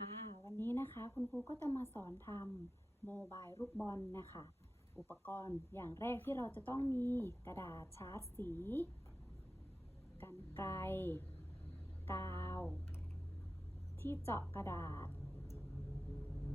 ค่ะ วันนี้นะคะคุณครูก็จะมาสอนทำโมบายลูกบอลนะคะ อุปกรณ์อย่างแรกที่เราจะต้องมีกระดาษชาร์ตสีกันไกรกาว ที่เจาะกระดาษ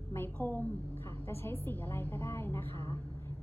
ไหมพรมค่ะ จะใช้สีอะไรก็ได้นะคะ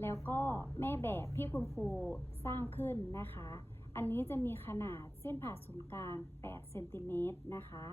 แล้วก็แม่แบบที่คุณครูสร้างขึ้นนะคะ อันนี้จะมีขนาดเส้นผ่าศูนย์กลาง 8 เซนติเมตรนะคะ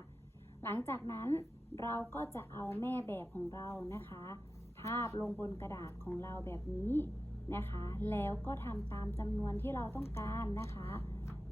หลังจากนั้นเราก็จะเอาแม่แบบของเรานะคะ ภาพลงบนกระดาษของเราแบบนี้นะคะ แล้วก็ทำตามจำนวนที่เราต้องการนะคะ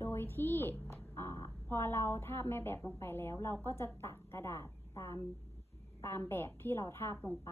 โดยที่พอเราทาบแม่แบบลงไปแล้ว เราก็จะตัดกระดาษตามตามแบบที่เราทาบลงไป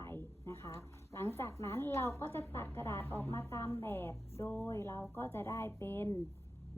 นะคะ หลังจากนั้นเราก็จะตัดกระดาษออกมาตามแบบ โดยเราก็จะได้เป็น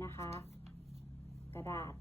นะคะ กระดาษ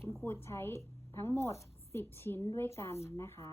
คุณครูใช้ทั้งหมด 10 ชิ้นด้วยกันนะคะ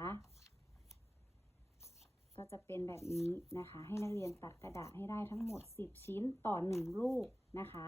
ก็จะเป็นแบบนี้นะคะ ให้นักเรียนตัดกระดาษให้ได้ทั้งหมด 10 ชิ้นต่อ 1 ลูกนะคะ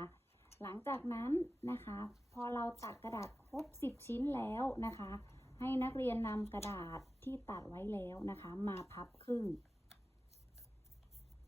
หลังจากนั้นนะคะ พอเราตัดกระดาษครบ 10 ชิ้นแล้วนะคะ ให้นักเรียนนำกระดาษที่ตัดไว้แล้วนะคะ มาพับครึ่ง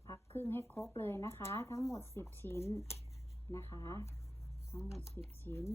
พับครึ่งให้ครบเลยนะคะ ทั้งหมด 10 ชิ้นนะคะ ทั้งหมด 10 ชิ้น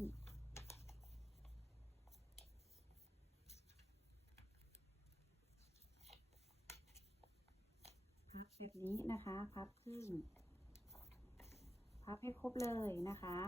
แบบนี้นะคะพับครึ่งพับให้ครบเลยนะคะ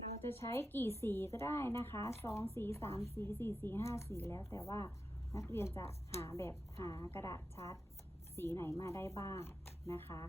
เราจะใช้กี่สีก็ได้นะคะสองสีสามสีสี่สีห้าสีแล้วแต่ว่านักเรียนจะหาแบบหากระดาษชาร์ตสีไหนมาได้บ้างนะคะ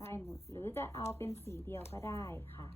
ได้หมดหรือจะเอาเป็นสีเดียวก็ได้ค่ะ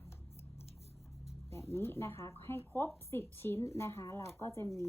แบบนี้นะคะ ให้ครบ 10 ชิ้นนะคะ เราก็จะมี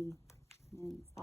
1 2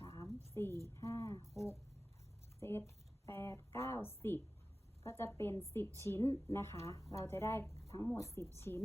3 4 5 6 7 8 9 10 ก็จะเป็น 10 ชิ้นนะคะ เราจะได้ทั้งหมด 10 ชิ้น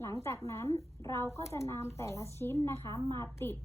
หลังจากนั้นเราก็จะนำแต่ละชิ้นนะคะมาติด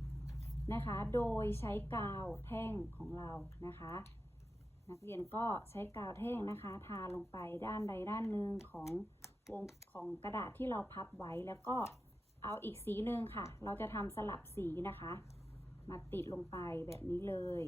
นะคะ โดยใช้กาวแท่งของเรานะคะ นักเรียนก็ใช้กาวแท่งนะคะ ทาลงไปด้านใดด้านหนึ่งของ วงของกระดาษที่เราพับไว้แล้วก็เอาอีกสีหนึ่งค่ะ เราจะทำสลับสีนะคะ มาติดลงไปแบบนี้เลย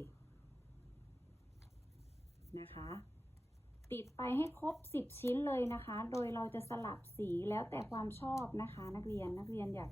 นะคะ ติดไปให้ครบ 10 ชิ้นเลยนะคะ โดยเราจะสลับสีแล้วแต่ความชอบนะคะ นักเรียนนักเรียนอยาก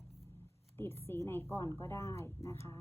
ติดสีไหนก่อนก็ได้นะคะ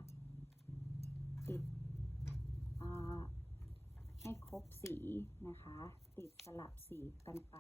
ติดให้ครบสีนะคะ ติดสลับสีกันไป